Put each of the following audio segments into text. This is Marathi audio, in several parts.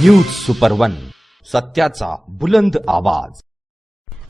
न्यूज सुपर वन सत्याचा बुलंद आवाज.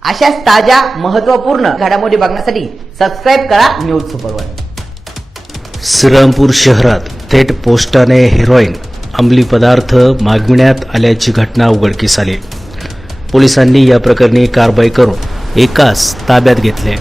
अशाच ताज्या महत्त्वपूर्ण घडामोडी बघण्यासाठी सबस्क्राईब करा न्यूज सुपर वन श्रीरामपूर शहरात थेट पोस्टाने हेरोईन अंमली पदार्थ मागविण्यात आल्याची घटना उघडकीस आली. पोलिसांनी या प्रकरणी कारवाई करून एकास ताब्यात घेतले.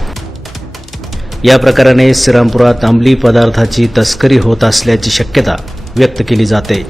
या प्रकाराने श्रीरामपुरात अंमली पदार्थाची तस्करी होत असल्याची शक्यता व्यक्त केली जाते.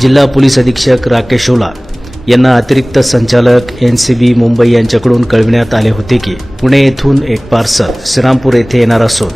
जिल्हा पोलीस अधीक्षक राकेश ओला यांना अतिरिक्त संचालक एन सी बी मुंबई यांच्याकडून कळविण्यात आले होते की पुणे येथून एक पार्सल श्रीरामपूर येथे येणार असून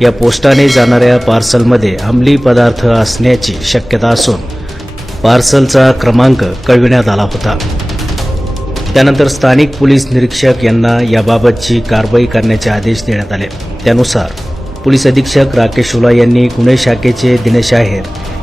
या पोस्टाने जाणाऱ्या पार्सलमध्ये अंमली पदार्थ असण्याची शक्यता असून पार्सलचा क्रमांक कळविण्यात आला होता. त्यानंतर स्थानिक पोलीस निरीक्षक यांना याबाबतची कारवाई करण्याचे आदेश देण्यात आले. त्यानुसार पोलीस अधीक्षक राकेश ओला यांनी गुन्हे शाखेचे दिनेश आहेर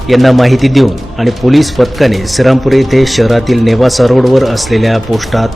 यांना माहिती देऊन आणि पोलीस पथकाने श्रीरामपूर येथे शहरातील नेवासा रोडवर असलेल्या पोस्टात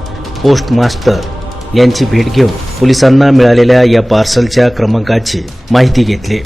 पोस्ट मास्टर यांची भेट घेऊन पोलिसांना मिळालेल्या या पार्सलच्या क्रमांकाची माहिती घेतली.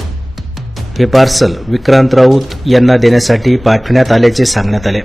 हे पार्सल विक्रांत राऊत यांना देण्यासाठी पाठविण्यात आल्याचे सांगण्यात आले.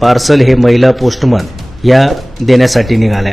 पार्सल हे महिला पोस्टमन या देण्यासाठी निघाल्या.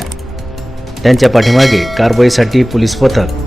त्यांच्या पाठीमागे कारवाईसाठी पोलीस पथक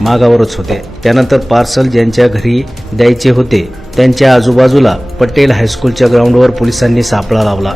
मागावरच होते. त्यानंतर पार्सल ज्यांच्या घरी द्यायचे होते त्यांच्या आजूबाजूला पटेल हायस्कूलच्या ग्राउंडवर पोलिसांनी सापळा लावला.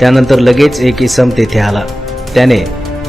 त्यानंतर लगेच एक इसम तेथे आला. त्याने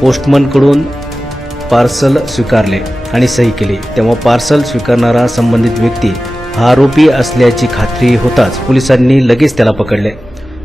पोस्टमनकडून पार्सल स्वीकारले आणि सही केली. तेव्हा पार्सल स्वीकारणारा संबंधित व्यक्ती हा आरोपी असल्याची खात्री होताच पोलिसांनी लगेच त्याला पकडले.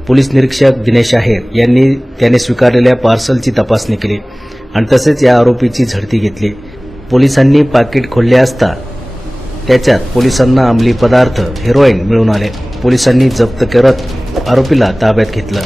पोलीस निरीक्षक दिनेश आहेर यांनी त्याने स्वीकारलेल्या पार्सलची तपासणी केली आणि तसेच या आरोपीची झडती घेतली. पोलिसांनी पाकिट खोलले असता त्याच्यात पोलिसांना अंमली पदार्थ हेरोईन मिळून आले. पोलिसांनी जप्त करत आरोपीला ताब्यात घेतलं.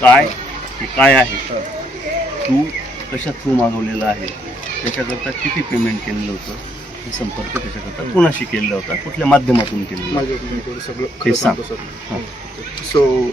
काय? काय आहे? तू कशात तू मागवलेला आहे? त्याच्याकरता किती पेमेंट केलेलं होतं? हे संपर्क त्याच्याकरता कोणाशी केलेला होता? कुठल्या माध्यमातून केलेला माझ्या सगळं सांग. सो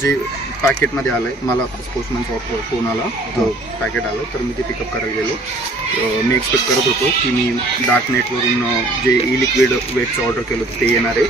जे पॅकेटमध्ये आलं आहे मला पोस्टमॅनचा फोन आला. तो पॅकेट आलं तर मी ते पिकअप करायला गेलो. अं, मी एक्सपेक्ट करत होतो की मी डार्क नेटवरून जे ई लिक्विड वेटचं ऑर्डर केलं होतं ते येणार आहे.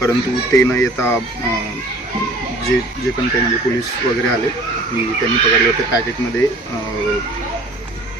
परंतु ते न येता अं, जे जे पण काही म्हणजे पोलीस वगैरे आले की त्यांनी पकडले होते. पॅकेटमध्ये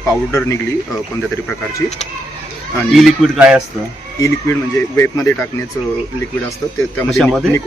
पावडर निघली कोणत्या तरी प्रकारची. ई आणि लिक्विड काय असतं? ई लिक्विड म्हणजे वेपमध्ये टाकण्याचं लिक्विड असतं. ते? त्यामध्ये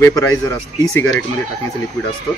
वेपरायझर असतं. ई सिगारेटमध्ये टाकण्याचं लिक्विड असतं.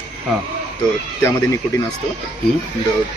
तर त्यामध्ये निकोटीन असतं.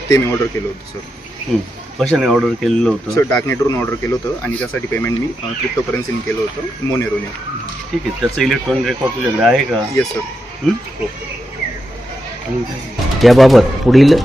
ते मी ऑर्डर केलं होतं सर. कशाने ऑर्डर केलेलं होतं? सर डार्कनेटवरून ऑर्डर केलं होतं आणि त्यासाठी पेमेंट मी क्रिप्टोकरन्सीने केलं होतं मोनेरोने ठीक आहे त्याचं इलेक्ट्रॉनिक रेकॉर्ड तुझ्याकडे आहे का? येस सर हं? याबाबत पुढील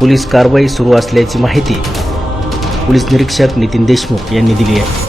पोलीस कारवाई सुरू असल्याची माहिती पोलीस निरीक्षक नितीन देशमुख यांनी दिली आहे.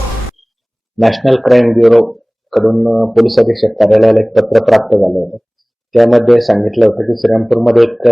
नॅशनल क्राईम ब्युरो कडून पोलीस अधीक्षक कार्यालयाला एक पत्र प्राप्त झालं होतं. त्यामध्ये सांगितलं होतं की श्रीरामपूरमध्ये एक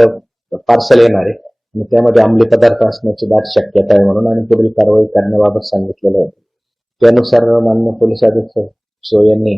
पार्सल येणार आहे. आणि त्यामध्ये अंमली पदार्थ असण्याची दाट शक्यता आहे म्हणून आणि पुढील कारवाई करण्याबाबत सांगितलेलं होतं. त्यानुसार मान्य पोलीस अधीक्षक सो यांनी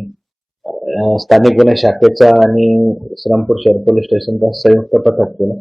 स्थानिक गुन्हे शाखेचा आणि श्रीरामपूर शहर पोलीस स्टेशनचा संयुक्त पथक केलं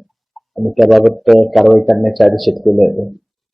आणि त्याबाबत कारवाई करण्याचे आदेशित केले होते.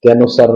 त्यानुसार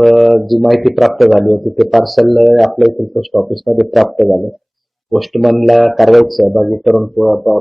जी माहिती प्राप्त झाली होती ते पार्सल आपल्या इथे पोस्ट ऑफिसमध्ये प्राप्त झालं. पोस्टमनला कारवाईत सहभागी करून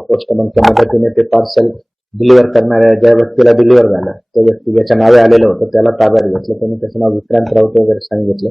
पोस्टमनच्या मदतीने ते पार्सल डिलिव्हर करणाऱ्या ज्या व्यक्तीला डिलिव्हर झाला त्या व्यक्ती ज्याच्या नावे आलेलं होतं त्याला ताब्यात घेतलं त्यांनी त्याचं नाव विक्रांत राऊत वगैरे सांगितलं.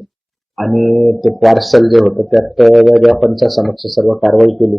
आणि ते पार्सल जे होतं त्यात वेगळ्या पंचासमक्ष सर्व कारवाई केली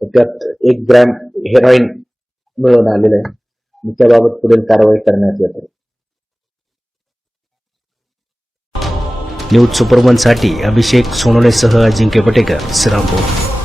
तर त्यात एक ग्रॅम हेरोईन मिळून आलेलं आहे. त्याबाबत पुढील कारवाई करण्यात येते न्यूज सुपरवनसाठी अभिषेक सोनोलेसह अजिंक्य पटेकर श्रीरामपूर.